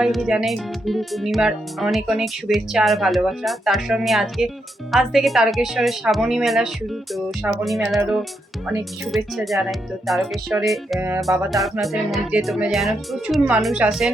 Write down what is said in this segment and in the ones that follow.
সবাইকে জানাই গুরু পূর্ণিমার অনেক অনেক শুভেচ্ছা আর ভালোবাসা। তার সঙ্গে আজকে, আজ থেকে তারকেশ্বরের শ্রাবণী মেলা শুরু, তো শ্রাবণী মেলারও অনেক শুভেচ্ছা জানাই। তো তারকেশ্বরে বাবা তারকনাথের মন্দিরে তোমরা জানো, প্রচুর মানুষ আসেন।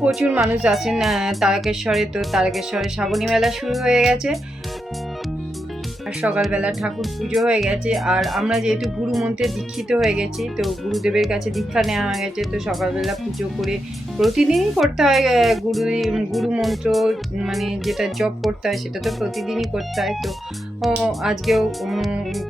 প্রচুর মানুষ আসেন তারকেশ্বরে। তো তারকেশ্বরে শ্রাবণী মেলা শুরু হয়ে গেছে। সকালবেলা ঠাকুর পুজো হয়ে গেছে। আর আমরা যেহেতু গুরু মন্ত্রে দীক্ষিত হয়ে গেছি, তো গুরুদেবের কাছে দীক্ষা নেওয়া হয়ে গেছে, তো সকালবেলা পুজো করে প্রতিদিনই করতে হয় গুরু গুরু মন্ত্র মানে যেটা জপ করতে হয় সেটা তো প্রতিদিনই করতে হয়। তো আজকেও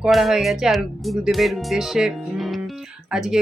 করা হয়ে গেছে। আর গুরুদেবের উদ্দেশ্যে আজকে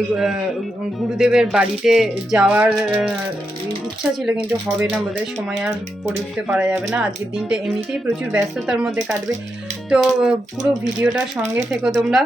গুরুদেবের বাড়িতে যাওয়ার ইচ্ছা ছিল, কিন্তু হবে না বোধহয়। সময় আর পড়ে উঠতে পারা যাবে না। আজকের দিনটা এমনিতেই প্রচুর ব্যস্ততার মধ্যে কাটবে। তো পুরো ভিডিওটা সঙ্গে থেকো তোমরা।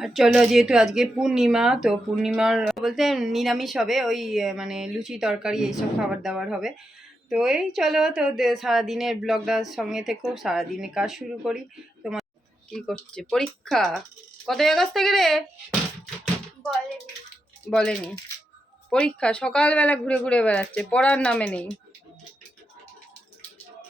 আর চলো যেহেতু আজকে পূর্ণিমা তো পূর্ণিমার বলতে নিরামিষ হবে ওই মানে লুচি তরকারি এইসব খাবার দাবার হবে। তো এই চলো তো সারাদিনের ব্লগটার সঙ্গে থেকো সারাদিনে কাজ শুরু করি। তোমার কি করছে? পরীক্ষা? কত আগস্ট থেকে রে? বলেনি। পরীক্ষা সকালবেলা ঘুরে ঘুরে বেড়াচ্ছে পড়ার নামে নেই।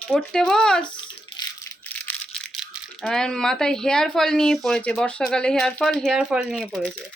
পড়তে বস। মাথায় হেয়ার ফল নিয়ে পড়েছে, বর্ষাকালে হেয়ার ফল হেয়ার ফল নিয়ে পড়েছে।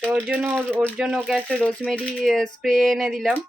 তো ওর জন্য ওর- জন্য ওকে একটা রোজমেরি স্প্রে এনে দিলাম।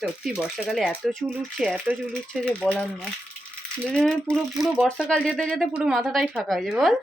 সত্যি বর্ষাকালে এত চুল উঠছে, এত চুল উঠছে যে বলার না দুজনের পুরো পুরো বর্ষাকাল যেতে যেতে পুরো মাথাটাই ফাঁকা হয়ে বল।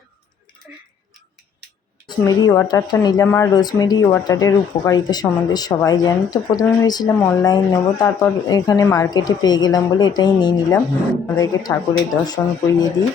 রোজমেরি ওয়াটারটা নিলাম আর রোজমেরি ওয়াটারের উপকারিতা সম্বন্ধে সবাই জানে। তো প্রথমে ভেবেছিলাম অনলাইন নেব, তারপর এখানে মার্কেটে পেয়ে গেলাম বলে এটাই নিয়ে নিলাম। আমাদেরকে ঠাকুরের দর্শন করিয়ে দিই।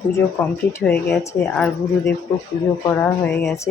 পুজো কমপ্লিট হয়ে গেছে, আর গুরুদেবকেও পুজো করা হয়ে গেছে।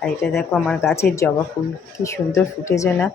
আর এটা দেখো আমার গাছের জবা ফুল, কি সুন্দর ফুটেছে না।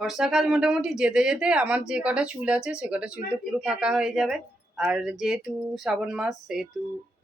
বর্ষাকাল মোটামুটি যেতে যেতে আমার যে কটা চুল আছে, সে কটা চুল তো পুরো ফাঁকা হয়ে যাবে। আর যেহেতু শ্রাবণ মাস, সেহেতু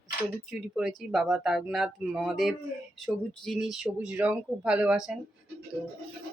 সবুজ চুড়ি পরেছি, বাবা তারকনাথ মহাদেব, সবুজ জিনিস, সবুজ রং খুব ভালোবাসেন। তো,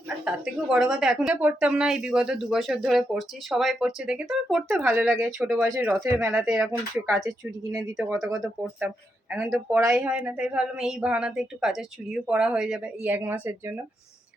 আর তার থেকেও বড় কথা, এখন পড়তাম না, এই বিগত দু বছর ধরে পড়ছি, সবাই পড়ছে দেখে, তবে পড়তে ভালো লাগে, ছোট বয়সে রথের মেলাতে এরকম কাচের চুড়ি কিনে দিত, কত কত পড়তাম। এখন তো পড়াই হয় না, তাই ভাবলাম এই বাহানাতে একটু কাঁচের চুড়িও পড়া হয়ে যাবে এই এক মাসের জন্য।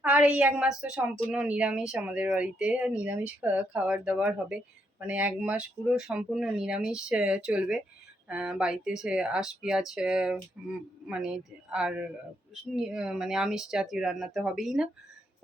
আর এই এক মাস তো সম্পূর্ণ নিরামিষ আমাদের বাড়িতে, নিরামিষ খা- খাবার দাবার হবে। মানে এক মাস পুরো সম্পূর্ণ নিরামিষ চলবে। বাড়িতে সে আঁশ, পেঁয়াজ মানে আর মানে আমিষ জাতীয় রান্না তো হবেই না।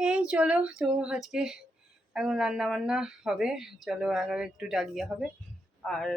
এই চলো, তো আজকে এখন রান্না বান্না হবে। চলো আগে একটু ডালিয়া হবে। আর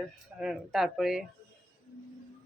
তারপরে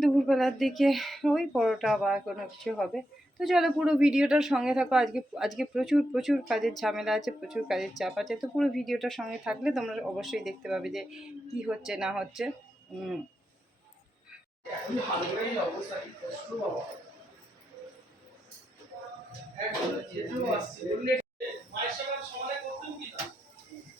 দুপুরবেলার দিকে ওই পরোটা বা কোনো কিছু হবে। তো চলো পুরো ভিডিওটার সঙ্গে থাকো। আজকে আজকে প্রচুর প্রচুর কাজের ঝামেলা আছে, প্রচুর কাজের চাপ আছে। তো পুরো ভিডিওটার সঙ্গে থাকলে তোমরা অবশ্যই দেখতে পাবে যে কি হচ্ছে, না হচ্ছে। উম,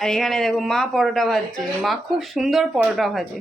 আর এখানে দেখো মা পরোটা ভাজছে। মা খুব সুন্দর পরোটা ভাজে।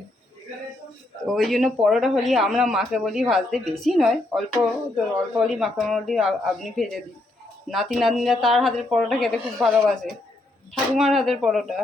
তো ওই জন্য পরোটা হলি আমরা মাকে বলি ভাজতে বেশি নয়। অল্প তো অল্প হলি মাকে বলি আপনি ভেজে দিন। নাতি নাতনিরা তার হাতের পরোটা খেতে খুব ভালোবাসে। ঠাকুমার হাতের পরোটা।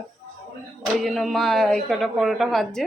ওই জন্য মা এই কটা পরোটা ভাজছে।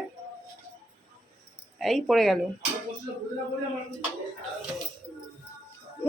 এই পড়ে গেল।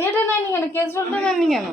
এটা নেয়নি কেন? কেসরটা নেয়নি কেন।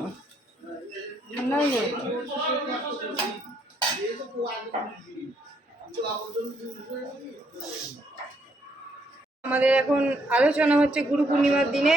আমাদের এখন আলোচনা হচ্ছে গুরু পূর্ণিমার দিনে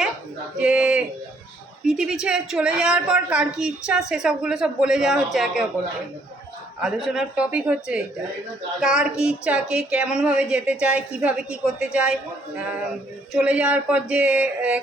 যে পৃথিবী ছেড়ে চলে যাওয়ার পর কার কি ইচ্ছা সেসবগুলো সব বলে যাওয়া হচ্ছে একে অপরকে। আলোচনার টপিক হচ্ছে এইটা। কার কি ইচ্ছা কে কেমনভাবে যেতে চায় কীভাবে কি করতে চায় চলে যাওয়ার পর যে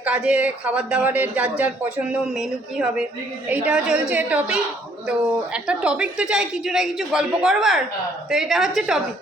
কাজে খাবার দাবারের যার যার পছন্দ মেনু কি হবে এইটাও চলছে টপিক তো একটা টপিক তো চাই কিছু না কিছু গল্প করবার তো এটা হচ্ছে টপিক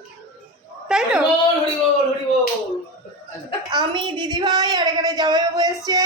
তাই তো? আমি দিদি ভাই আর এখানে জামাইবাবু এসছে।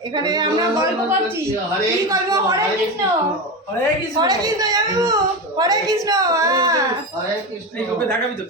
এখানে আমরা গল্প করছি। কি গল্প? হরে কৃষ্ণ। হরে কৃষ্ণ। হরে কৃষ্ণ জামাইবাবু হরে কৃষ্ণ হ্যাঁ দেখাবি তো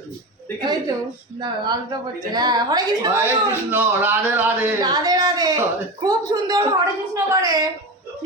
এই তো না। আলটা পড়ছে হরে কৃষ্ণ হরে কৃষ্ণ রাধে রাধে। রাধে রাধে। খুব সুন্দর হরে কৃষ্ণ করে।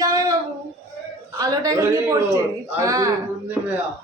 জামাইবাবু আলোটা এখানে পড়ছে। হ্যাঁ।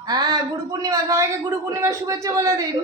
হ্যাঁ গুরু পূর্ণিমা সবাইকে গুরু পূর্ণিমার শুভেচ্ছা বলে দিন।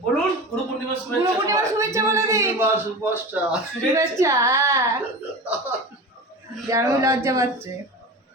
বলুন গুরু পূর্ণিমার গুরু পূর্ণিমা শুভেচ্ছা বলে সুপারস্টার শুভেচ্ছা। হ্যাঁ। জামাই লজ্জা পাচ্ছে।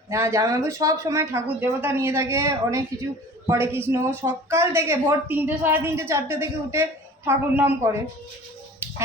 না জামাইবাবু সব সময় ঠাকুর দেবতা নিয়ে থাকে অনেক কিছু হরে কৃষ্ণ। সকাল থেকে ভোর তিনটে সাড়ে তিনটে চারটে থেকে উঠে ঠাকুর নাম করে।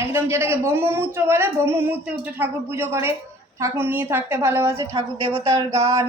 একদম যেটাকে ব্রহ্মমূর্ত বলে ব্রহ্মমূর্তে উঠে ঠাকুর পুজো করে। ঠাকুর নিয়ে থাকতে ভালোবাসে ঠাকুর দেবতার গান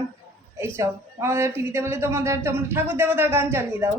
এইসব। আমাদের টিভিতে বলে তোমাদের তোমরা ঠাকুর দেবতার গান চালিয়ে দাও।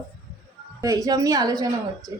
তো এইসব নিয়ে আলোচনা হচ্ছে।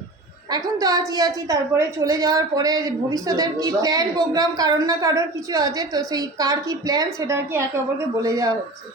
এখন তো আছি আছি। তারপরে চলে যাওয়ার পরে ভবিষ্যতের কি প্ল্যান প্রোগ্রাম কারোর না কারোর কিছু আছে তো সেই কার কি প্ল্যান সেটা আর কি একে অপরকে বলে যাওয়া হচ্ছে।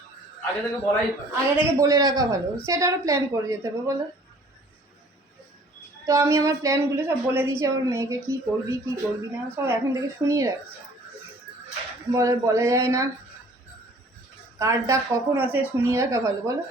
আগে থেকে বলাই ভালো। আগে থেকে বলে রাখা ভালো। সেটারও প্ল্যান করে যেতে হবে বলো। তো আমি আমার প্ল্যানগুলো সব বলে দিয়েছি আমার মেয়েকে কি করবি কি করবি না সব এখন থেকে শুনিয়ে রাখছি। বলে বলা যায় না। কার ডাক কখন আসে শুনিয়ে রাখা ভালো বলো।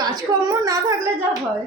কাজকর্ম না থাকলে যা হয়।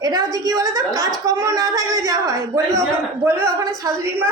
এটা হচ্ছে কি বলে তো কাজকর্ম না থাকলে যা হয়। বলবে বলবে ওখানে শাশুড়ি মা।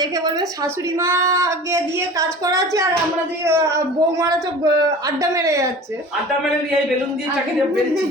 দেখে বলবে শাশুড়ি মাকে দিয়ে কাজ করাচ্ছে আর আমরা দিয়ে বৌমারা আহ, আড্ডা মেরে যাচ্ছে। আড্ডা মেরে দিয়ে বেলুন দিয়ে চাকি দিয়ে বেরিয়েছি।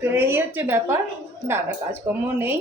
তো এই হচ্ছে ব্যাপার। না না কাজকর্ম নেই।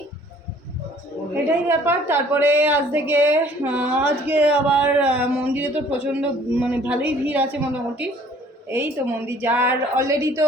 এটাই ব্যাপার। তারপরে আজ থেকে আজকে আবার মন্দিরে তো প্রচণ্ড মানে ভালোই ভিড় আছে মোটামুটি। এই তো মন্দির যার অলরেডি তো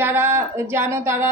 যারা জানো তারা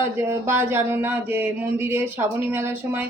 বা জানো না যে, মন্দিরে শ্রাবণী মেলার সময়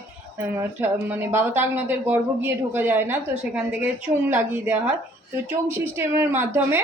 মানে বাবা তাগনাথের গর্ভ গিয়ে ঢোকা যায় না, তো সেখান থেকে চোং লাগিয়ে দেওয়া হয়। তো চোং সিস্টেমের মাধ্যমে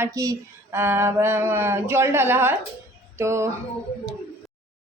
আর কি জল ঢালা হয়। তো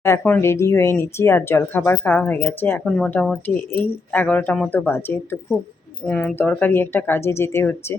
এখন রেডি হয়ে নিচ্ছি আর জলখাবার খাওয়া হয়ে গেছে। এখন মোটামুটি এই এগারোটা মতো বাজে। তো খুব দরকারি একটা কাজে যেতে হচ্ছে।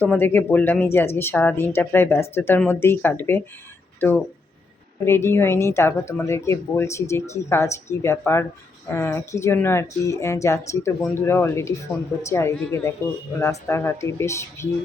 তোমাদেরকে বললামই যে আজকে সারা দিনটা প্রায় ব্যস্ততার মধ্যেই কাটবে। তো রেডি হয়নি তারপর তোমাদেরকে বলছি যে কি কাজ, কি ব্যাপার কি জন্য আর কি যাচ্ছি। তো বন্ধুরা অলরেডি ফোন করছে। আর এদিকে দেখো, রাস্তাঘাটে বেশ ভিড়।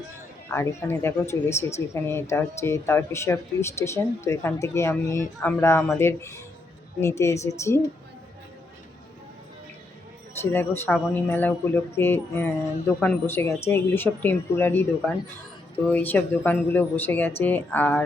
আর এখানে দেখো চলে এসেছি। এখানে এটা হচ্ছে তারকেশ্বর পুলিশ স্টেশন তো এখান থেকে আমি, আমরা আমাদের নিতে এসেছি। সে দেখো শ্রাবণী মেলা উপলক্ষে দোকান বসে গেছে। এগুলো সব টেম্পোরারি দোকান। তো এইসব দোকানগুলো বসে গেছে। আর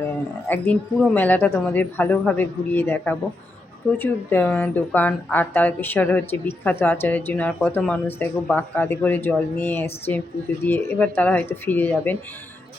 একদিন পুরো মেলাটা তোমাদের ভালোভাবে ঘুরিয়ে দেখাবো। প্রচুর দোকান। আর তারকেশ্বর হচ্ছে বিখ্যাত আচারের জন্য আর কত মানুষ দেখো বাক কাঁধে করে জল নিয়ে এসছে পুজো দিয়ে। এবার তারা হয়তো ফিরে যাবেন।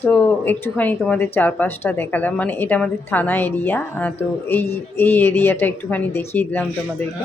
তো একটুখানি তোমাদের চারপাশটা দেখালাম। মানে এটা আমাদের থানা এরিয়া। তো এই এই এরিয়াটা একটুখানি দেখিয়ে দিলাম তোমাদেরকে।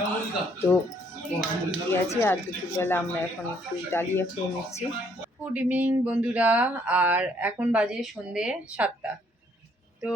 তো ঠিক আছে। আর দুপুরবেলা আমরা এখন একটু ডালিয়া খেয়ে নিচ্ছি। গুড ইভিনিং বন্ধুরা। আর এখন বাজে সন্ধে সাতটা। তো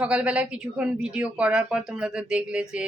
সকালবেলা কিছুক্ষণ ভিডিও করার পর তোমরা তো দেখলে যে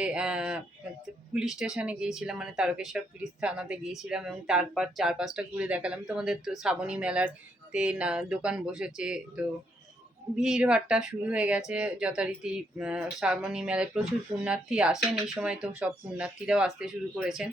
পুলিশ স্টেশনে গিয়েছিলাম মানে তারকেশ্বর পুলিশ থানাতে গিয়েছিলাম এবং তারপর চারপাশটা ঘুরে দেখালাম। তোমাদের তো শ্রাবণী মেলার তে না, দোকান বসেছে, তো ভিড় ভাট্টা শুরু হয়ে গেছে। যথারীতি শ্রাবণী মেলায় প্রচুর পুণ্যার্থী আসেন। এই সময় তো সব পুণ্যার্থীরাও আসতে শুরু করেছেন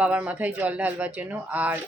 বাবার মাথায় জল ঢালবার জন্য। আর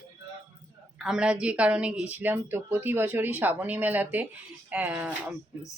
আমরা যে কারণে গিয়েছিলাম, তো প্রতি বছরই শ্রাবণী মেলাতে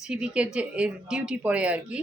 সিভিকের যে ডিউটি পড়ে আর কি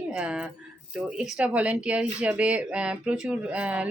তো এক্সট্রা ভলেন্টিয়ার হিসাবে প্রচুর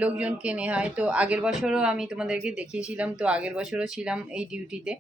লোকজনকে নেওয়া হয়। তো আগের বছরও আমি তোমাদেরকে দেখিয়েছিলাম, তো আগের বছরও ছিলাম এই ডিউটিতে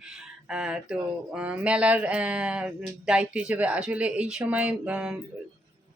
তো। মেলার দায়িত্ব হিসেবে আসলে এই সময়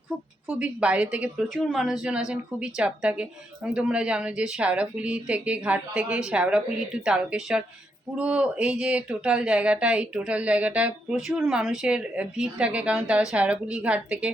খুব, খুবই বাইরে থেকে প্রচুর মানুষজন আসেন, খুবই চাপ থাকে। এবং তোমরা জানো যে শ্যাওড়াফুলি থেকে ঘাট থেকে শ্যাওড়াফুলি টু তারকেশ্বর পুরো এই যে টোটাল জায়গাটা, এই টোটাল জায়গাটা প্রচুর মানুষের ভিড় থাকে। কারণ তারা শ্যাওড়াফুলি ঘাট থেকে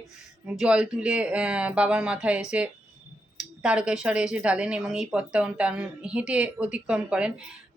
জল তুলে বাবার মাথায় এসে তারকেশ্বরে এসে ঢালেন এবং এই পথটা টান হেঁটে অতিক্রম করেন।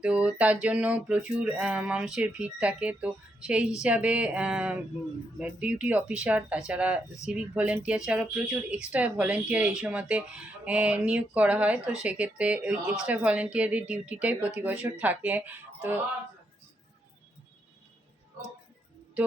তো তার জন্য প্রচুর মানুষের ভিড় থাকে। তো সেই হিসাবে ডিউটি অফিসার তাছাড়া সিভিক ভলেন্টিয়ার ছাড়াও প্রচুর এক্সট্রা ভলেন্টিয়ার এই সময়তে নিয়োগ করা হয়। তো সেক্ষেত্রে ওই এক্সট্রা ভলেন্টিয়ারের ডিউটিটাই প্রতি বছর থাকে। তো তো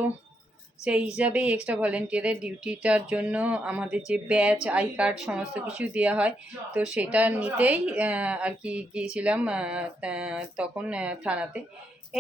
সেই হিসাবেই এক্সট্রা ভলেন্টিয়ারের ডিউটিটার জন্য আমাদের যে ব্যাচ আই কার্ড সমস্ত কিছু দেওয়া হয়। তো সেটা নিতেই আর কি গিয়েছিলাম তখন থানাতে।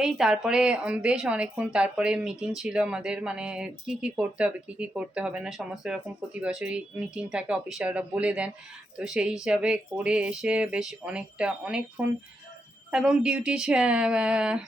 এই তারপরে বেশ অনেকক্ষণ তারপরে মিটিং ছিল আমাদের মানে কি কি করতে হবে, কি কি করতে হবে না, সমস্ত রকম প্রতি বছরই মিটিং থাকে অফিসাররা বলে দেন। তো সেই হিসাবে করে এসে বেশ অনেকটা, অনেকক্ষণ এবং ডিউটি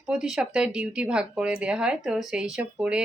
প্রতি সপ্তাহে ডিউটি ভাগ করে দেওয়া হয়। তো সেই সব করে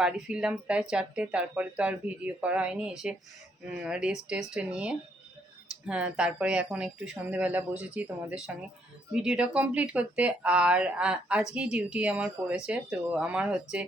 বাড়ি ফিরলাম প্রায় চারটে। তারপরে তো আর ভিডিও করা হয়নি। এসে রেস্ট টেস্ট নিয়ে তারপরে এখন একটু সন্ধেবেলা বসেছি তোমাদের সঙ্গে ভিডিওটা কমপ্লিট করতে। আর আজকেই ডিউটি আমার পড়েছে। তো আমার হচ্ছে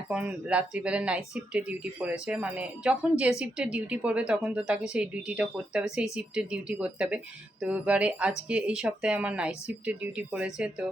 এখন রাত্রিবেলা নাইট শিফটে ডিউটি পড়েছে। মানে যখন যে শিফটে ডিউটি পড়বে, তখন তো তাকে সেই ডিউটিটা করতে হবে, সেই শিফটের ডিউটি করতে হবে। তো এবারে আজকে এই সপ্তাহে আমার নাইট শিফটে ডিউটি পড়েছে, তো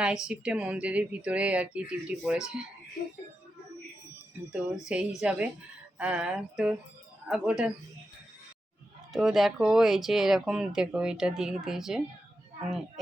নাইট শিফটে মন্দিরের ভিতরে আর কি ডিউটি পড়েছে। তো সেই হিসাবে তো ওটা, তো দেখো এই যে এরকম, দেখো এটা দিয়ে দিয়েছে।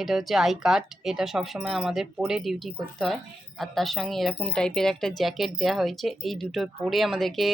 এটা হচ্ছে আই কার্ড। এটা সবসময় আমাদের পরে ডিউটি করতে হয়। আর তার সঙ্গে এরকম টাইপের একটা জ্যাকেট দেওয়া হয়েছে। এই দুটো পরে আমাদেরকে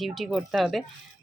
ডিউটি করতে হবে।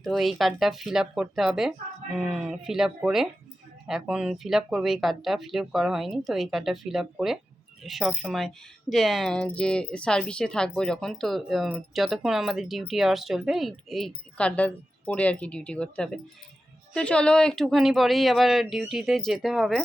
তো এই কার্ডটা ফিল আপ করতে হবে। ফিল আপ করে এখন ফিল আপ করবে এই কার্ডটা ফিল আপ করা হয়নি, তো এই কার্ডটা ফিল আপ করে সব সময় যে যে সার্ভিসে থাকব যখন, তো যতক্ষণ আমাদের ডিউটি আওয়ার্স চলবে, এই এই কার্ডটা পরে আর কি ডিউটি করতে হবে। তো চলো, একটুখানি পরেই আবার ডিউটিতে যেতে হবে।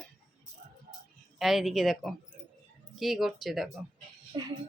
আর এদিকে দেখো। কি করছে দেখো?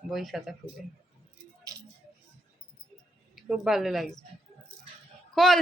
বই খাতা খুলে। খুব ভালো লাগছে। খোল।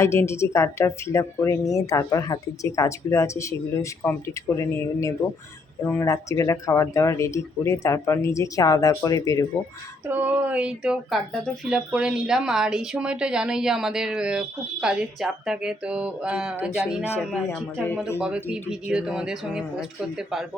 আইডেন্টিটি কার্ডটা ফিল আপ করে নিয়ে তারপর হাতের যে কাজগুলো আছে সেগুলো কমপ্লিট করে নেব। এবং রাত্রিবেলা খাবার দাবার রেডি করে তারপর নিজে খাওয়া দাওয়া করে বেরোবো। তো এই তো কার্ডটা তো ফিল আপ করে নিলাম। আর এই সময়টা জানোই যে আমাদের খুব কাজের চাপ থাকে। তো জানি না ঠিকঠাক মতো কবে কি ভিডিও তোমাদের সঙ্গে পোস্ট করতে পারব।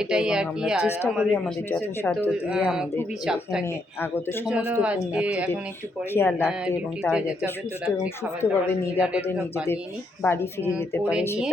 এটাই আর কি। চেষ্টা করি আমাদের যথাসাধ্য দিয়ে আমাদের খুবই চাপ এখানে থাকে। আগত তো সমস্ত পুণ্যার্থীদের এখন একটু পরে খেয়াল রাখতে এবং তারা যাতে সুস্থ এবং সুস্থভাবে নিরাপদে নিজেদের বাড়ি ফিরে যেতে পারে নিয়ে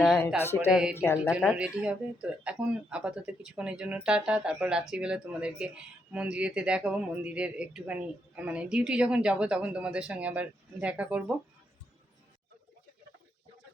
সেটা খেয়াল রাখার। রেডি হবে। তো এখন আপাতত কিছুক্ষণের জন্য টাটা, তারপর রাত্রিবেলা তোমাদেরকে মন্দিরেতে দেখাবো। মন্দিরের একটুখানি মানে ডিউটি যখন যাব তখন তোমাদের সঙ্গে আবার দেখা করব।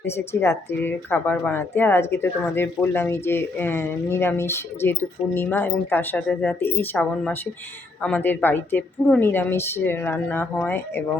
এসেছি রাত্রির খাবার বানাতে। আর আজকে তো তোমাদের বললামই যে নিরামিষ যেহেতু পূর্ণিমা এবং তার সাথে সাথে এই শ্রাবণ মাসে আমাদের বাড়িতে পুরো নিরামিষ রান্না হয় এবং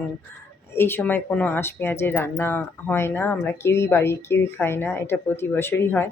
এই সময় কোনো আঁশ পেঁয়াজের রান্না হয় না। আমরা কেউই বাড়ি কেউই খাই না। এটা প্রতি বছরই হয়।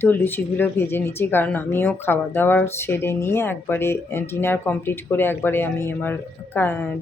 তো লুচিগুলো ভেজে নিচ্ছি, কারণ আমিও খাওয়া দাওয়া সেরে নিয়ে একবারে ডিনার কমপ্লিট করে একবারে আমি আমার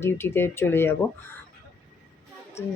ডিউটিতে চলে যাব।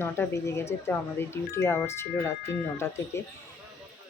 নটা বেজে গেছে, তো আমাদের ডিউটি আওয়ার ছিল রাত্রি নটা থেকে।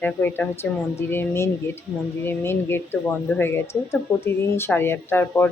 দেখো, এটা হচ্ছে মন্দিরের মেন গেট মন্দিরের মেন গেট তো বন্ধ হয়ে গেছে। তো প্রতিদিনই সাড়ে আটটার পর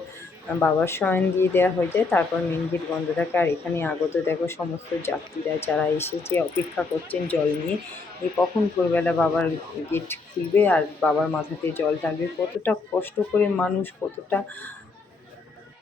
বাবার শয়ন দিয়ে দেওয়া হয়ে যায়, তারপর মেন গেট বন্ধ থাকে আর এখানে আগত দেখো সমস্ত যাত্রীরা যারা এসেছে, অপেক্ষা করছেন জল নিয়ে। যে কখন ভোরবেলা বাবার গেট খুলবে আর বাবার মাথাতে জল ঢালবে? কতটা কষ্ট করে মানুষ, কতটা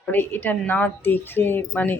করে এটা না দেখলে মানে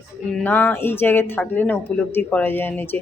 না এই জায়গায় থাকলে না উপলব্ধি করা যায় না যে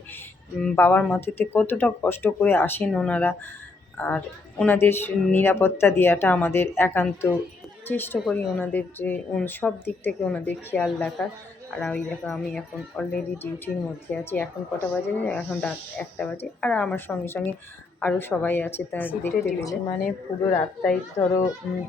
বাবার মাথাতে কতটা কষ্ট করে আসেন ওনারা। আর ওনাদের নিরাপত্তা দেওয়াটা আমাদের একান্ত চেষ্টা করি ওনাদের যে সব দিক থেকে ওনাদের খেয়াল রাখার। আর ওই দেখো আমি এখন অলরেডি ডিউটির মধ্যে আছি। এখন কটা বাজে? এখন রাত একটা বাজে। আর আমার সঙ্গে সঙ্গে আরও সবাই আছে তার দেখতে পেলে। মানে পুরো রাতটাই ধরো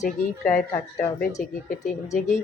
জেগেই প্রায় থাকতে হবে। জেগে কেটে জেগেই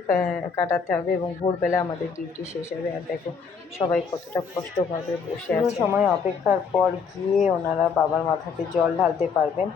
কাটাতে হবে এবং ভোরবেলা আমাদের ডিউটি শেষ হবে। আর দেখো সবাই কতটা কষ্টভাবে বসে আছে। সময় অপেক্ষার পর গিয়ে ওনারা বাবার মাথাতে জল ঢালতে পারবেন।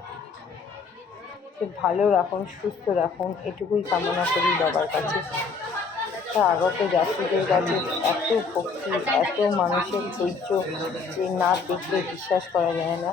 খুব ভালো রাখুন, সুস্থ রাখুন, এটুকুই কামনা করি বাবার কাছে। তা আগত যাত্রীদের কাছে এত ভক্তি, এত মানুষের ধৈর্য যে না দেখলে বিশ্বাস করা যায় না।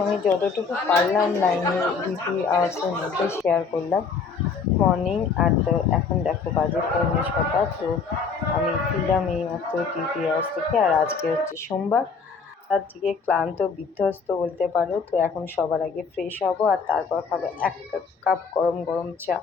আমি যতটুকু পারলাম লাইনে ডিউটি আওয়ার্সের মধ্যে শেয়ার করলাম। মর্নিং আর তো এখন দেখো বাজে পৌনে ছটা, তো আমি ফিরলাম এই মাত্র ডিউটি আওয়ার্স থেকে। আর আজকে হচ্ছে সোমবার। তার থেকে ক্লান্ত, বিধ্বস্ত বলতে পারো। তো এখন সবার আগে ফ্রেশ হব আর তারপর খাব এক কাপ গরম গরম চা।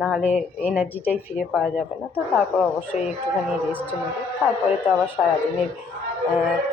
নাহলে এনার্জিটাই ফিরে পাওয়া যাবে না। তো তারপর অবশ্যই একটুখানি রেস্ট নেব। তারপরে তো আবার সারাদিনের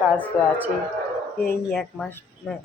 কাজ তো আছেই। এই এক মাস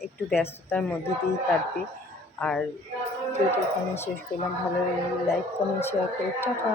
একটু ব্যস্ততার মধ্যে দিয়েই কাটবে। আর ভিডিওটা এখানে শেষ করলাম। ভালো লাইক কমেন্ট শেয়ার করে। টাটা।